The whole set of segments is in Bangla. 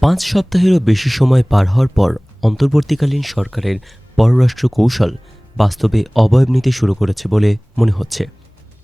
পাঁচ সপ্তাহেরও বেশি সময় পার হওয়ার পর অন্তর্বর্তীকালীন সরকারের পররাষ্ট্র কৌশল বাস্তবে অবয়ব নিতে শুরু করেছে বলে মনে হচ্ছে।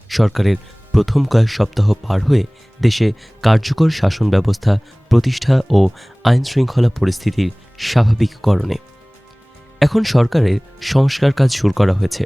সরকারের প্রথম কয়েক সপ্তাহ পার হয়ে দেশে কার্যকর শাসন ব্যবস্থা, প্রতিষ্ঠা ও আইন শৃঙ্খলা পরিস্থিতির স্বাভাবিককরণে। এখন সরকারের সংস্কার কাজ শুরু করা হয়েছে।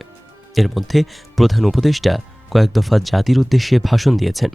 এর মধ্যে প্রধান উপদেষ্টা কয়েক দফা জাতির উদ্দেশ্যে ভাষণ দিয়েছেন।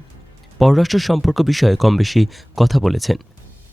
পররাষ্ট্র সম্পর্ক বিষয়ে কম বেশি কথা বলেছেন।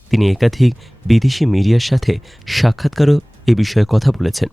তিনি একাধিক বিদেশি মিডিয়ার সাথে সাক্ষাৎকারও এ বিষয়ে কথা বলেছেন।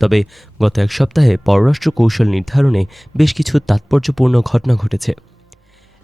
তবে গত এক সপ্তাহে পররাষ্ট্র কৌশল নির্ধারণে বেশ কিছু তাৎপর্যপূর্ণ ঘটনা ঘটেছে।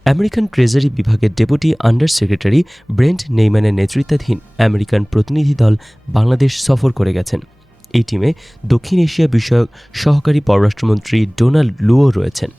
আমেরিকান ট্রেজারি বিভাগের ডেপুটি আন্ডার সেক্রেটারি ব্রেন্ট নেইম্যানের নেতৃত্বাধীন আমেরিকান প্রতিনিধি দল বাংলাদেশ সফর করে গেছেন। এই টিমে দক্ষিণ এশিয়া বিষয়ক সহকারী পররাষ্ট্রমন্ত্রী ডোনাল্ড লুও রয়েছেন।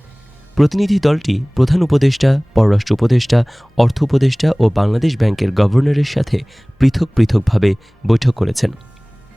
প্রতিনিধি দলটি প্রধান উপদেষ্টা, পররাষ্ট্র উপদেষ্টা, অর্থ উপদেষ্টা ও বাংলাদেশ ব্যাংকের গভর্নরের সাথে পৃথক পৃথকভাবে বৈঠক করেছেন।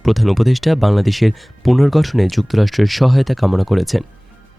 প্রধান উপদেষ্টা বাংলাদেশের পুনর্গঠনে যুক্তরাষ্ট্রের সহায়তা কামনা করেছেন।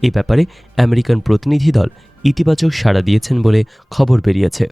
এ ব্যাপারে আমেরিকান প্রতিনিধি দল ইতিবাচক সাড়া দিয়েছেন বলে খবর বেরিয়েছে।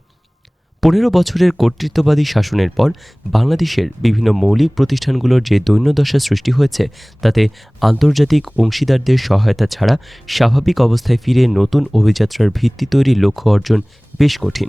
পনেরো বছরের কর্তৃত্ববাদী শাসনের পর বাংলাদেশের বিভিন্ন মৌলিক প্রতিষ্ঠানগুলোর যে দৈন্যদশা সৃষ্টি হয়েছে, তাতে আন্তর্জাতিক অংশীদারদের সহায়তা ছাড়া স্বাভাবিক অবস্থায় ফিরে নতুন অভিযাত্রার ভিত্তি তৈরির লক্ষ্য অর্জন বেশ কঠিন।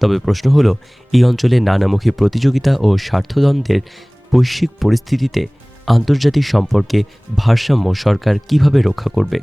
তবে প্রশ্ন হল, এই অঞ্চলে নানামুখী প্রতিযোগিতা ও স্বার্থদ্বন্দ্বের বৈশ্বিক পরিস্থিতিতে আন্তর্জাতিক সম্পর্কে ভারসাম্য সরকার কীভাবে রক্ষা করবে?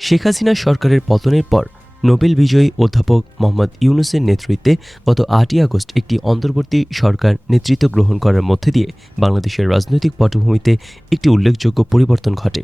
শেখ হাসিনা সরকারের পতনের পর নোবেল বিজয়ী অধ্যাপক মোহাম্মদ ইউনুসের নেতৃত্বে গত আটই আগস্ট একটি অন্তর্বর্তী সরকার নেতৃত্ব গ্রহণ করার মধ্যে দিয়ে বাংলাদেশের রাজনৈতিক পটভূমিতে একটি উল্লেখযোগ্য পরিবর্তন ঘটে।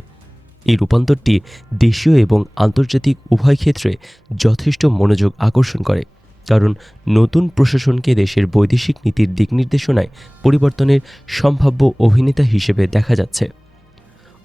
এই রূপান্তরটি দেশীয় এবং আন্তর্জাতিক উভয় ক্ষেত্রে যথেষ্ট মনোযোগ আকর্ষণ করে, কারণ নতুন প্রশাসনকে দেশের বৈদেশিক নীতির দিক নির্দেশনায় পরিবর্তনের সম্ভাব্য অভিনেতা হিসেবে দেখা যাচ্ছে।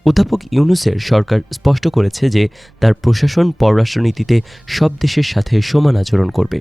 অধ্যাপক ইউনুসের সরকার স্পষ্ট করেছে যে তার প্রশাসন পররাষ্ট্রনীতিতে সব দেশের সাথে সমান আচরণ করবে।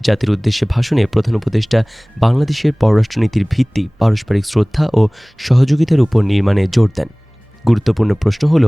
জাতির উদ্দেশ্যে ভাষণে প্রধান উপদেষ্টা বাংলাদেশের পররাষ্ট্রনীতির ভিত্তি, পারস্পরিক শ্রদ্ধা ও সহযোগিতার উপর নির্মাণে জোর দেন। গুরুত্বপূর্ণ প্রশ্ন হল,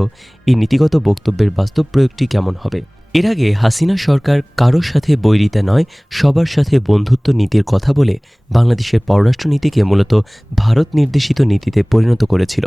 এই নীতিগত বক্তব্যের বাস্তব প্রয়োগটি কেমন হবে? এর আগে হাসিনা সরকার কারোর সাথে বৈরিতা নয়, সবার সাথে বন্ধুত্ব নীতির কথা বলে বাংলাদেশের পররাষ্ট্রনীতিকে মূলত ভারত নির্দেশিত নীতিতে পরিণত করেছিল।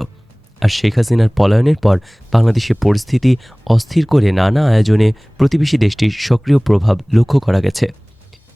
আর শেখ হাসিনার পলায়নের পর বাংলাদেশের পরিস্থিতি অস্থির করে নানা আয়োজনে প্রতিবেশী দেশটির সক্রিয় প্রভাব লক্ষ্য করা গেছে।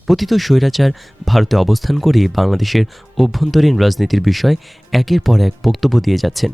পতিত স্বৈরাচার ভারতে অবস্থান করে বাংলাদেশের অভ্যন্তরীণ রাজনীতির বিষয় একের পর এক বক্তব্য দিয়ে যাচ্ছেন।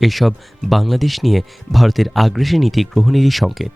এসব বাংলাদেশ নিয়ে ভারতের আগ্রাসী নীতি গ্রহণেরই সংকেত।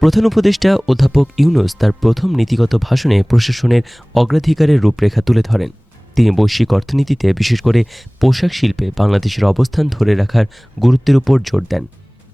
প্রধান উপদেষ্টা অধ্যাপক ইউনুস তার প্রথম নীতিগত ভাষণে প্রশাসনের অগ্রাধিকারের রূপরেখা তুলে ধরেন। তিনি বৈশ্বিক অর্থনীতিতে, বিশেষ করে পোশাক শিল্পে বাংলাদেশের অবস্থান ধরে রাখার গুরুত্বের উপর জোর দেন।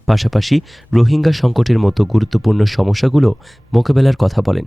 পাশাপাশি রোহিঙ্গা সংকটের মতো গুরুত্বপূর্ণ সমস্যাগুলো মোকাবেলার কথা বলেন।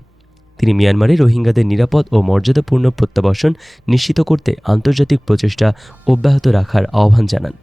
তিনি মিয়ানমারে রোহিঙ্গাদের নিরাপদ ও মর্যাদাপূর্ণ প্রত্যাবাসন নিশ্চিত করতে আন্তর্জাতিক প্রচেষ্টা অব্যাহত রাখার আহ্বান জানান।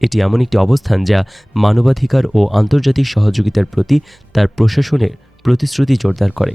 এটি এমন একটি অবস্থান যা মানবাধিকার ও আন্তর্জাতিক সহযোগিতার প্রতি তার প্রশাসনের প্রতিশ্রুতি জোরদার করে।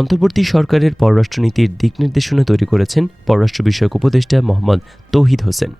অন্তর্বর্তী সরকারের পররাষ্ট্রনীতির দিক নির্দেশনা তৈরি করেছেন পররাষ্ট্র বিষয়ক উপদেষ্টা মোহাম্মদ তৌহিদ হোসেন।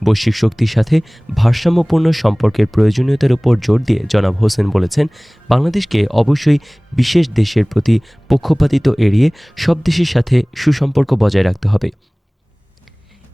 বৈশ্বিক শক্তির সাথে ভারসাম্যপূর্ণ সম্পর্কের প্রয়োজনীয়তার উপর জোর দিয়ে জনাব হোসেন বলেছেন, বাংলাদেশকে অবশ্যই বিশেষ দেশের প্রতি পক্ষপাতিত্ব এড়িয়ে সব দেশের সাথে সুসম্পর্ক বজায় রাখতে হবে।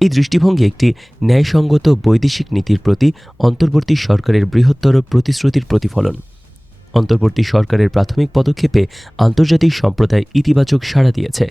এই দৃষ্টিভঙ্গি একটি ন্যায়সঙ্গত বৈদেশিক নীতির প্রতি অন্তর্বর্তী সরকারের বৃহত্তর প্রতিশ্রুতির প্রতিফলন। অন্তর্বর্তী সরকারের প্রাথমিক পদক্ষেপে আন্তর্জাতিক সম্প্রদায় ইতিবাচক সাড়া দিয়েছে।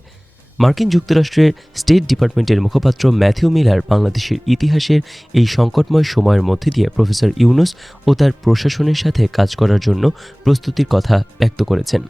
মার্কিন যুক্তরাষ্ট্রের স্টেট ডিপার্টমেন্টের মুখপাত্র ম্যাথিউ মিলার বাংলাদেশের ইতিহাসের এই সংকটময় সময়ের মধ্যে দিয়ে প্রফেসর ইউনুস ও তার প্রশাসনের সাথে কাজ করার জন্য প্রস্তুতির কথা ব্যক্ত করেছেন।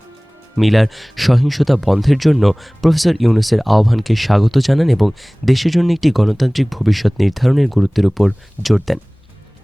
মিলার সহিংসতা বন্ধের জন্য প্রফেসর ইউনুসের আহ্বানকে স্বাগত জানান এবং দেশের জন্য একটি গণতান্ত্রিক ভবিষ্যৎ নির্ধারণের গুরুত্বের উপর জোর দেন।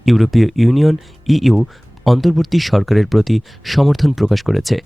ইউরোপীয় ইউনিয়ন ইইউ অন্তর্বর্তী সরকারের প্রতি সমর্থন প্রকাশ করেছে।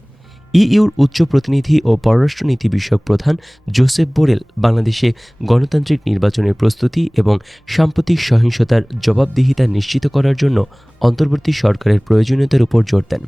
ইইউর উচ্চ প্রতিনিধি ও পররাষ্ট্রনীতি বিষয়ক প্রধান জোসেফ বোরেল বাংলাদেশে গণতান্ত্রিক নির্বাচনের প্রস্তুতি এবং সাম্প্রতিক সহিংসতার জবাবদিহিতা নিশ্চিত করার জন্য অন্তর্বর্তী সরকারের প্রয়োজনীয়তার উপর জোর দেন।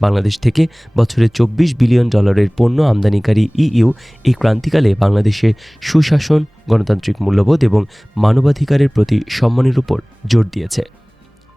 বাংলাদেশ থেকে বছরে চব্বিশ বিলিয়ন ডলারের পণ্য আমদানিকারী ইইউ এই ক্রান্তিকালে বাংলাদেশে সুশাসন, গণতান্ত্রিক মূল্যবোধ এবং মানবাধিকারের প্রতি সম্মানের উপর জোর দিয়েছে।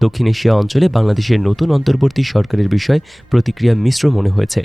দক্ষিণ এশিয়া অঞ্চলে বাংলাদেশের নতুন অন্তর্বর্তী সরকারের বিষয়ে প্রতিক্রিয়া মিশ্র মনে হয়েছে।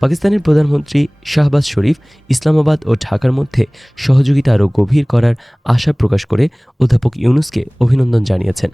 পাকিস্তানের প্রধানমন্ত্রী শাহবাজ শরীফ ইসলামাবাদ ও ঢাকার মধ্যে সহযোগিতা আরও গভীর করার আশা প্রকাশ করে অধ্যাপক ইউনুসকে অভিনন্দন জানিয়েছেন।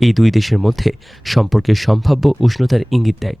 এই দুই দেশের মধ্যে সম্পর্কের সম্ভাব্য উষ্ণতার ইঙ্গিত দেয়।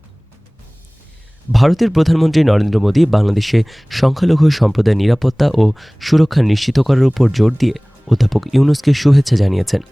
ভারতের প্রধানমন্ত্রী নরেন্দ্র মোদী বাংলাদেশে সংখ্যালঘু সম্প্রদায়ের নিরাপত্তা ও সুরক্ষা নিশ্চিত করার উপর জোর দিয়ে অধ্যাপক ইউনুসকে শুভেচ্ছা জানিয়েছেন।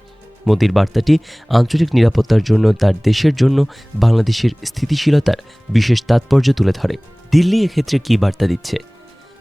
মোদির বার্তাটি আঞ্চলিক নিরাপত্তার জন্য, তার দেশের জন্য, বাংলাদেশের স্থিতিশীলতার বিশেষ তাৎপর্য তুলে ধরে। দিল্লি এক্ষেত্রে কী বার্তা দিচ্ছে?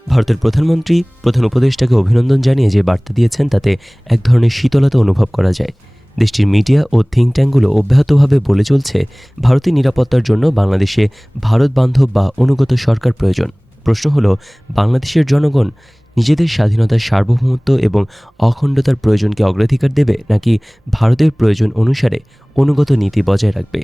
ভারতের প্রধানমন্ত্রী, প্রধান উপদেষ্টাকে অভিনন্দন জানিয়ে যে বার্তা দিয়েছেন, তাতে এক ধরনের শীতলতা অনুভব করা যায়। দেশটির মিডিয়া ও থিঙ্ক ট্যাঙ্কগুলো অব্যাহতভাবে বলে চলছে, ভারতের নিরাপত্তার জন্য বাংলাদেশে ভারত বান্ধব বা অনুগত সরকার প্রয়োজন। প্রশ্ন হলো, বাংলাদেশের জনগণ নিজেদের স্বাধীনতার সার্বভৌমত্ব এবং অখণ্ডতার প্রয়োজনকে অগ্রাধিকার দেবে নাকি ভারতের প্রয়োজন অনুসারে অনুগত নীতি বজায় রাখবে?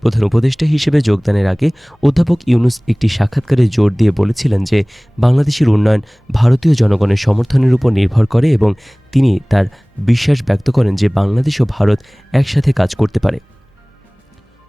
প্রধান উপদেষ্টা হিসেবে যোগদানের আগে অধ্যাপক ইউনুস একটি সাক্ষাৎকারে জোর দিয়ে বলেছিলেন যে, বাংলাদেশের উন্নয়ন ভারতীয় জনগণের সমর্থনের উপর নির্ভর করে এবং তিনি তার বিশ্বাস ব্যক্ত করেন যে বাংলাদেশ ও ভারত একসাথে কাজ করতে পারে।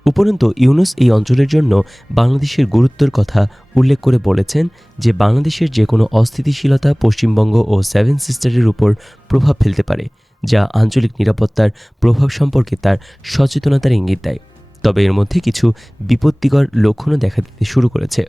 উপরন্তু ইউনুস এই অঞ্চলের জন্য বাংলাদেশের গুরুত্বের কথা উল্লেখ করে বলেছেন যে বাংলাদেশের যে কোনো অস্থিতিশীলতা পশ্চিমবঙ্গ ও সেভেন সিস্টারের উপর প্রভাব ফেলতে পারে, যা আঞ্চলিক নিরাপত্তার প্রভাব সম্পর্কে তার সচেতনতার ইঙ্গিত দেয়। তবে এর মধ্যে কিছু বিপত্তিকর লক্ষণও দেখা দিতে শুরু করেছে।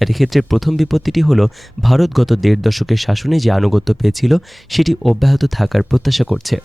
এর ক্ষেত্রে প্রথম বিপত্তিটি হলো, ভারত গত দেড় দশকের শাসনে যে আনুগত্য পেয়েছিল, সেটি অব্যাহত থাকার প্রত্যাশা করছে।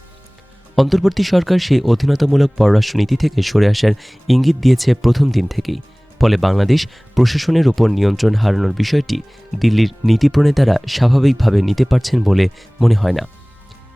অন্তর্বর্তী সরকার সেই অধীনতামূলক পররাষ্ট্রনীতি থেকে সরে আসার ইঙ্গিত দিয়েছে প্রথম দিন থেকেই। ফলে বাংলাদেশ প্রশাসনের উপর নিয়ন্ত্রণ হারানোর বিষয়টি দিল্লির নীতি প্রণেতারা স্বাভাবিকভাবে নিতে পারছেন বলে মনে হয় না।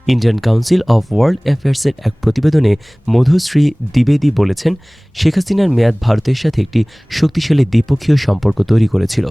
ইন্ডিয়ান কাউন্সিল অফ ওয়ার্ল্ড অ্যাফেয়ার্সের এক প্রতিবেদনে মধুশ্রী দ্বিবেদী বলেছেন, শেখ হাসিনার মেয়াদ ভারতের সাথে একটি শক্তিশালী দ্বিপক্ষীয় সম্পর্ক তৈরি করেছিল।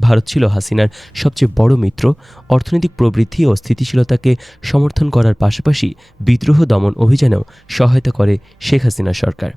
ভারত ছিল হাসিনার সবচেয়ে বড় মিত্র। অর্থনৈতিক প্রবৃদ্ধি ও স্থিতিশীলতাকে সমর্থন করার পাশাপাশি বিদ্রোহ দমন অভিযানেও সহায়তা করে শেখ হাসিনা সরকার।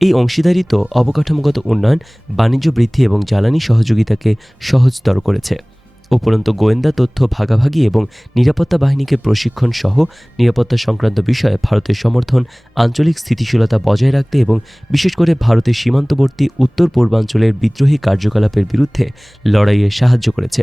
এই অংশীদারিত্ব অবকাঠামোগত উন্নয়ন বাণিজ্য বৃদ্ধি এবং জ্বালানি সহযোগিতাকে সহজতর করেছে। উপরন্ত গোয়েন্দা তথ্য ভাগাভাগি এবং নিরাপত্তা বাহিনীকে প্রশিক্ষণ সহ নিরাপত্তা সংক্রান্ত বিষয়ে ভারতের সমর্থন, আঞ্চলিক স্থিতিশীলতা বজায় রাখতে এবং বিশেষ করে ভারতের সীমান্তবর্তী উত্তর পূর্বাঞ্চলের বিদ্রোহী কার্যকলাপের বিরুদ্ধে লড়াইয়ে সাহায্য করেছে।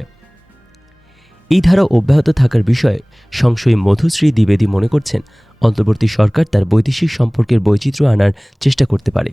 এই ধারা অব্যাহত থাকার বিষয়ে সংশয়ী মধুশ্রী দ্বিবেদী মনে করছেন, অন্তর্বর্তী সরকার তার বৈদেশিক সম্পর্কের বৈচিত্র্য আনার চেষ্টা করতে পারে।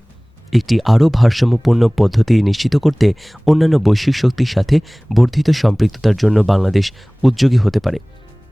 একটি আরও ভারসাম্যপূর্ণ পদ্ধতি নিশ্চিত করতে অন্যান্য বৈশ্বিক শক্তির সাথে বর্ধিত সম্পৃক্ততার জন্য বাংলাদেশ উদ্যোগী হতে পারে।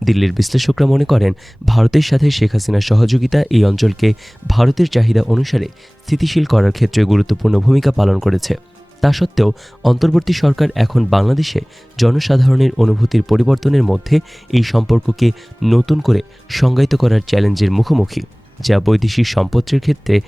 দিল্লির বিশ্লেষকরা মনে করেন, ভারতের সাথে শেখ হাসিনার সহযোগিতা এই অঞ্চলকে ভারতের চাহিদা অনুসারে স্থিতিশীল করার ক্ষেত্রে গুরুত্বপূর্ণ ভূমিকা পালন করেছে। তা সত্ত্বেও, অন্তর্বর্তী সরকার এখন বাংলাদেশে জনসাধারণের অনুভূতির পরিবর্তনের মধ্যে এই সম্পর্ককে নতুন করে সংজ্ঞায়িত করার চ্যালেঞ্জের মুখোমুখি, যা বৈদেশিক সম্পত্তির ক্ষেত্রে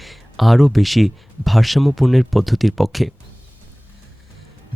আরও বেশি ভারসাম্যপূর্ণের পদ্ধতির পক্ষে।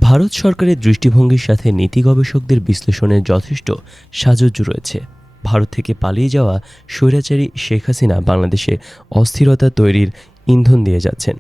ভারত সরকারের দৃষ্টিভঙ্গির সাথে নীতি গবেষকদের বিশ্লেষণের যথেষ্ট সাজুজ্য রয়েছে। ভারত থেকে পালিয়ে যাওয়া স্বৈরাচারী শেখ হাসিনা বাংলাদেশে অস্থিরতা তৈরির ইন্ধন দিয়ে যাচ্ছেন।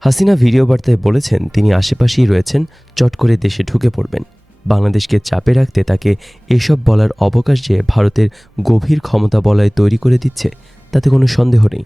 হাসিনা ভিডিও বার্তায় বলেছেন, তিনি আশেপাশেই রয়েছেন, চট করে দেশে ঢুকে পড়বেন। বাংলাদেশকে চাপে রাখতে তাকে এসব বলার অবকাশ যে ভারতের গভীর ক্ষমতা বলয় তৈরি করে দিচ্ছে, তাতে কোনো সন্দেহ নেই।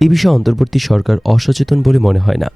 এ বিষয়ে অন্তর্বর্তী সরকার অসচেতন বলে মনে হয় না।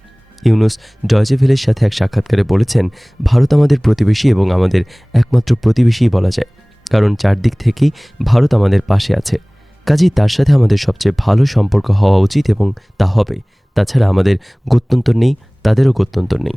ইউনুস ডয়জে ভেলের সাথে এক সাক্ষাৎকারে বলেছেন, ভারত আমাদের প্রতিবেশী এবং আমাদের একমাত্র প্রতিবেশীই বলা যায়। কারণ চারদিক থেকেই ভারত আমাদের পাশে আছে। কাজেই তার সাথে আমাদের সবচেয়ে ভালো সম্পর্ক হওয়া উচিত এবং তা হবে। তাছাড়া আমাদের গত্যন্তর নেই, তাদেরও গত্যন্তর নেই।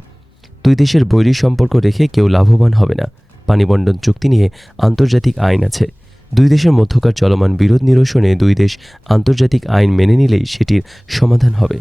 দুই দেশের বৈরী সম্পর্ক রেখে কেউ লাভবান হবে না। পানিবণ্টন চুক্তি নিয়ে আন্তর্জাতিক আইন আছে। দুই দেশের মধ্যকার চলমান বিরোধ নিরসনে দুই দেশ আন্তর্জাতিক আইন মেনে নিলেই সেটির সমাধান হবে।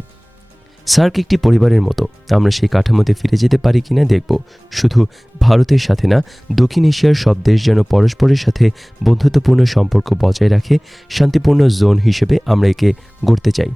সার্ক একটি পরিবারের মতো। আমরা সেই কাঠামোতে ফিরে যেতে পারি কিনা দেখব। শুধু ভারতের সাথে না, দক্ষিণ এশিয়ার সব দেশ যেন পরস্পরের সাথে বন্ধুত্বপূর্ণ সম্পর্ক বজায় রাখে, শান্তিপূর্ণ জোন হিসেবে আমরা একে গড়তে চাই।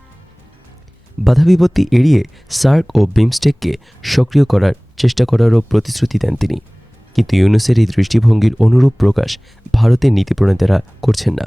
বাধা বিপত্তি এড়িয়ে সার্ক ও বিমস্টেককে সক্রিয় করার চেষ্টা করারও প্রতিশ্রুতি দেন তিনি। কিন্তু ইউনুসের এই দৃষ্টিভঙ্গির অনুরূপ প্রকাশ ভারতের নীতি প্রণেতারা করছেন না।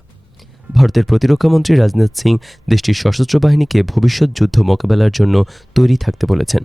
ভারতের প্রতিরক্ষামন্ত্রী রাজনাথ সিং দেশটির সশস্ত্র বাহিনীকে ভবিষ্যৎ যুদ্ধ মোকাবেলার জন্য তৈরি থাকতে বলেছেন।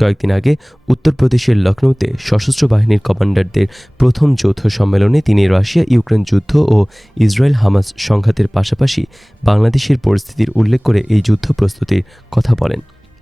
কয়েকদিন আগে উত্তরপ্রদেশের লখনৌতে সশস্ত্র বাহিনীর কমান্ডারদের প্রথম যৌথ সম্মেলনে তিনি রাশিয়া ইউক্রেন যুদ্ধ ও ইসরায়েল হামাস সংঘাতের পাশাপাশি বাংলাদেশের পরিস্থিতির উল্লেখ করে এই যুদ্ধ প্রস্তুতির কথা বলেন।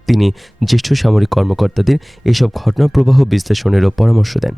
তিনি জ্যেষ্ঠ সামরিক কর্মকর্তাদের এসব ঘটনাপ্রবাহ বিশ্লেষণেরও পরামর্শ দেন।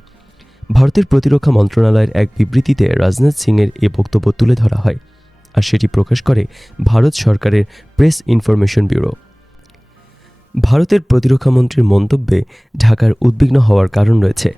ভারতের প্রতিরক্ষা মন্ত্রণালয়ের এক বিবৃতিতে রাজনাথ সিংয়ের এ বক্তব্য তুলে ধরা হয় আর সেটি প্রকাশ করে ভারত সরকারের প্রেস ইনফরমেশন ব্যুরো। ভারতের প্রতিরক্ষামন্ত্রীর মন্তব্যে ঢাকার উদ্বিগ্ন হওয়ার কারণ রয়েছে।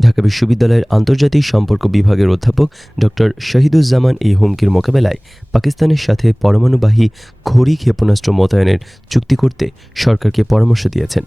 ঢাকা বিশ্ববিদ্যালয়ের আন্তর্জাতিক সম্পর্ক বিভাগের অধ্যাপক ডক্টর শহীদুজ্জামান এই হুমকির মোকাবেলায় পাকিস্তানের সাথে পরমাণুবাহী ঘড়ি ক্ষেপণাস্ত্র মোতায়েনের চুক্তি করতে সরকারকে পরামর্শ দিয়েছেন।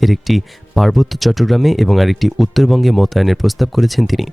এর একটি পার্বত্য চট্টগ্রামে এবং আরেকটি উত্তরবঙ্গে মোতায়েনের প্রস্তাব করেছেন তিনি।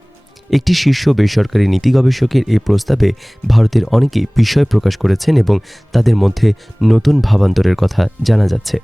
একটি শীর্ষ বেসরকারি নীতি গবেষকের এই প্রস্তাবে ভারতের অনেকেই বিষয় প্রকাশ করেছেন এবং তাদের মধ্যে নতুন ভাবান্তরের কথা জানা যাচ্ছে।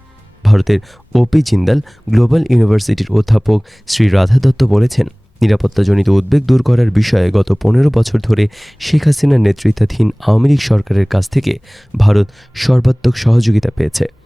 ভারতের ওপি জিন্দাল, গ্লোবাল ইউনিভার্সিটির অধ্যাপক শ্রী রাধা দত্ত বলেছেন, নিরাপত্তাজনিত উদ্বেগ দূর করার বিষয়ে গত পনেরো বছর ধরে শেখ হাসিনার নেতৃত্বাধীন আওয়ামী লীগ সরকারের কাছ থেকে ভারত সর্বাত্মক সহযোগিতা পেয়েছে।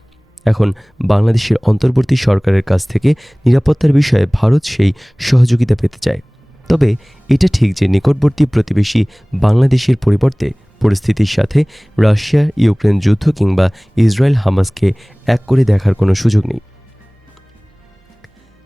এখন বাংলাদেশের অন্তর্বর্তী সরকারের কাছ থেকে নিরাপত্তার বিষয়ে ভারত সেই সহযোগিতা পেতে চায়। তবে এটা ঠিক যে নিকটবর্তী প্রতিবেশী বাংলাদেশের পরিবর্তে পরিস্থিতির সাথে রাশিয়া, ইউক্রেন যুদ্ধ কিংবা ইসরায়েল হামাসকে এক করে দেখার কোনো সুযোগ নেই।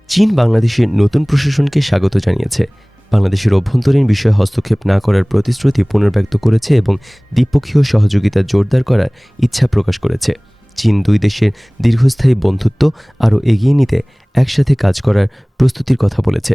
চীন বাংলাদেশের নতুন প্রশাসনকে স্বাগত জানিয়েছে। বাংলাদেশের অভ্যন্তরীণ বিষয়ে হস্তক্ষেপ না করার প্রতিশ্রুতি পুনর্ব্যক্ত করেছে এবং দ্বিপক্ষীয় সহযোগিতা জোরদার করার ইচ্ছা প্রকাশ করেছে। চীন দুই দেশের দীর্ঘস্থায়ী বন্ধুত্ব আরও এগিয়ে নিতে একসাথে কাজ করার প্রস্তুতির কথা বলেছে।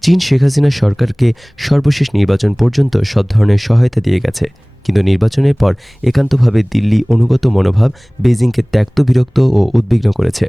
চীন শেখ হাসিনা সরকারকে সর্বশেষ নির্বাচন পর্যন্ত সব ধরনের সহায়তা দিয়ে গেছে। কিন্তু নির্বাচনের পর একান্তভাবে দিল্লি অনুগত মনোভাব বেজিংকে ত্যক্ত, বিরক্ত ও উদ্বিগ্ন করেছে।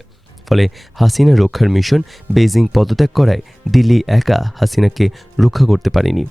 ফলে হাসিনা রক্ষার মিশন বেজিং পদত্যাগ করায় দিল্লি একা হাসিনাকে রক্ষা করতে পারেনি।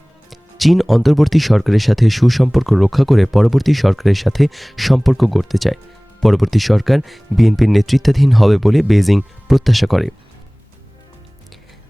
চীন অন্তর্বর্তী সরকারের সাথে সুসম্পর্ক রক্ষা করে পরবর্তী সরকারের সাথে সম্পর্ক গড়তে চায়। পরবর্তী সরকার বিএনপির নেতৃত্বাধীন হবে বলে বেজিং প্রত্যাশা করে।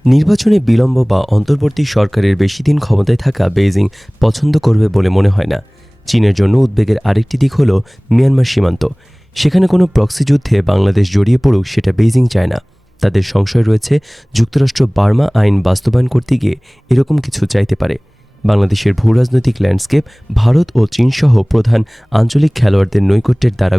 নির্বাচনে বিলম্ব বা অন্তর্বর্তী সরকারের বেশি দিন ক্ষমতায় থাকা বেইজিং পছন্দ করবে বলে মনে হয় না। চীনের জন্য উদ্বেগের আরেকটি দিক হল মিয়ানমার সীমান্ত। সেখানে কোনো প্রক্সি যুদ্ধে বাংলাদেশ জড়িয়ে পড়ুক সেটা বেইজিং চায় না। তাদের সংশয় রয়েছে যুক্তরাষ্ট্র বার্মা আইন বাস্তবায়ন করতে গিয়ে এরকম কিছু চাইতে পারে। বাংলাদেশের ভূ রাজনৈতিক ল্যান্ডস্কেপ ভারত ও চীনসহ প্রধান আঞ্চলিক খেলোয়াড়দের নৈকট্যের দ্বারা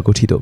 গঠিত।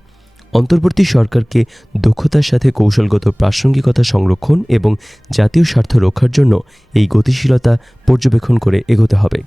অন্তর্বর্তী সরকারকে দক্ষতার সাথে কৌশলগত প্রাসঙ্গিকতা সংরক্ষণ এবং জাতীয় স্বার্থ রক্ষার জন্য এই গতিশীলতা পর্যবেক্ষণ করে এগোতে হবে।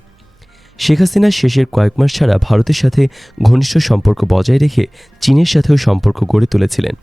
শেখ হাসিনার শেষের কয়েক মাস ছাড়া ভারতের সাথে ঘনিষ্ঠ সম্পর্ক বজায় রেখে চীনের সাথেও সম্পর্ক গড়ে তুলেছিলেন।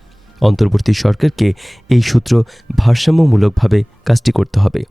অন্তর্বর্তী সরকারকে এই সূত্র ভারসাম্যমূলকভাবে কাজটি করতে হবে।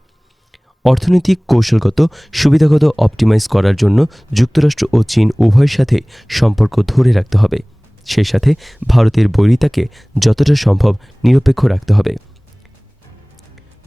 অর্থনৈতিক কৌশলগত, সুবিধাগত অপটিমাইজ করার জন্য যুক্তরাষ্ট্র ও চীন উভয়ের সাথে সম্পর্ক ধরে রাখতে হবে। সেই সাথে ভারতের বৈরিতাকে যতটা সম্ভব নিরপেক্ষ রাখতে হবে।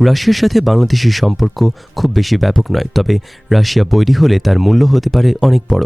রাশিয়ার সাথে বাংলাদেশের সম্পর্ক খুব বেশি ব্যাপক নয়, তবে রাশিয়া বৈরী হলে তার মূল্য হতে পারে অনেক বড়।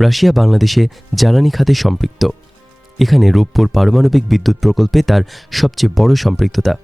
রাশিয়া বাংলাদেশে জ্বালানি খাতে সম্পৃক্ত। এখানে রূপপুর পারমাণবিক বিদ্যুৎ প্রকল্পে তার সবচেয়ে বড় সম্পৃক্ততা।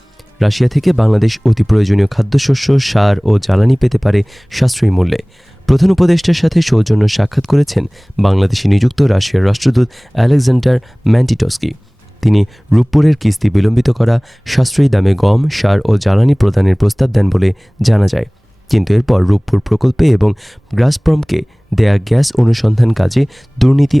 রাশিয়া থেকে বাংলাদেশ অতি প্রয়োজনীয় খাদ্যশস্য, সার ও জ্বালানি পেতে পারে সাশ্রয়ী মূল্যে। প্রধান উপদেষ্টার সাথে সৌজন্য সাক্ষাৎ করেছেন বাংলাদেশে নিযুক্ত রাশিয়ার রাষ্ট্রদূত আলেকজান্ডার ম্যান্টিটস্কি। তিনি রূপপুরের কিস্তি বিলম্বিত করা, সাশ্রয়ী দামে গম, সার ও জ্বালানি প্রদানের প্রস্তাব দেন বলে জানা যায়। কিন্তু এরপর রূপপুর প্রকল্পে এবং গ্রাসপ্রমকে দেয়া গ্যাস অনুসন্ধান কাজে দুর্নীতি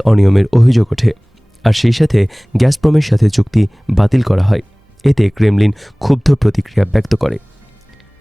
অনিয়মের অভিযোগ ওঠে। আর সেই সাথে গ্যাসপ্রমের সাথে চুক্তি বাতিল করা হয়। এতে ক্রেমলিন ক্ষুব্ধ প্রতিক্রিয়া ব্যক্ত করে।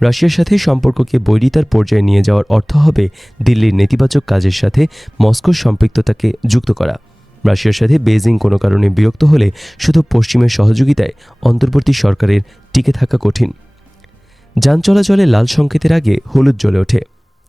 রাশিয়ার সাথে সম্পর্ককে বৈরিতার পর্যায়ে নিয়ে যাওয়ার অর্থ হবে দিল্লির নেতিবাচক কাজের সাথে মস্কোর সম্পৃক্ততাকে যুক্ত করা। রাশিয়ার সাথে বেজিং কোনো কারণে বিরক্ত হলে শুধু পশ্চিমের সহযোগিতায় অন্তর্বর্তী সরকারের টিকে থাকা কঠিন। যান চলাচলে লাল সংকেতের আগে হলুদ জ্বলে ওঠে।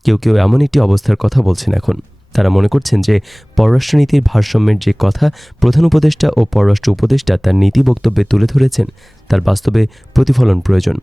কেউ কেউ এমন একটি অবস্থার কথা বলছেন এখন। তারা মনে করছেন যে পররাষ্ট্রনীতির ভারসাম্যের যে কথা প্রধান উপদেষ্টা ও পররাষ্ট্র উপদেষ্টা তার নীতি বক্তব্যে তুলে ধরেছেন, তার বাস্তবে প্রতিফলন প্রয়োজন।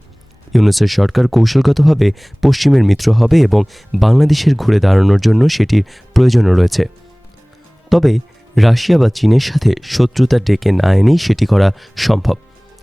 ইউনুসের সরকার কৌশলগতভাবে পশ্চিমের মিত্র হবে এবং বাংলাদেশের ঘুরে দাঁড়ানোর জন্য সেটির প্রয়োজনও রয়েছে। তবে রাশিয়া বা চীনের সাথে শত্রুতা ডেকে না এনেই সেটি করা সম্ভব।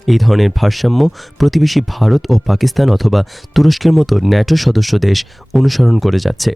এই ধরনের ভারসাম্য প্রতিবেশী ভারত ও পাকিস্তান অথবা তুরস্কের মতো ন্যাটো সদস্য দেশ অনুসরণ করে যাচ্ছে।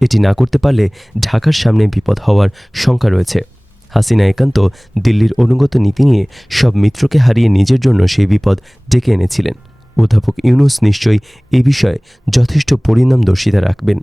এটি না করতে পারলে ঢাকার সামনে বিপদ হওয়ার শঙ্কা রয়েছে। হাসিনা একান্ত দিল্লির অনুগত নীতি নিয়ে সব মিত্রকে হারিয়ে নিজের জন্য সেই বিপদ ডেকে এনেছিলেন। অধ্যাপক ইউনুস নিশ্চয়ই এ বিষয়ে যথেষ্ট পরিণামদর্শিতা রাখবেন।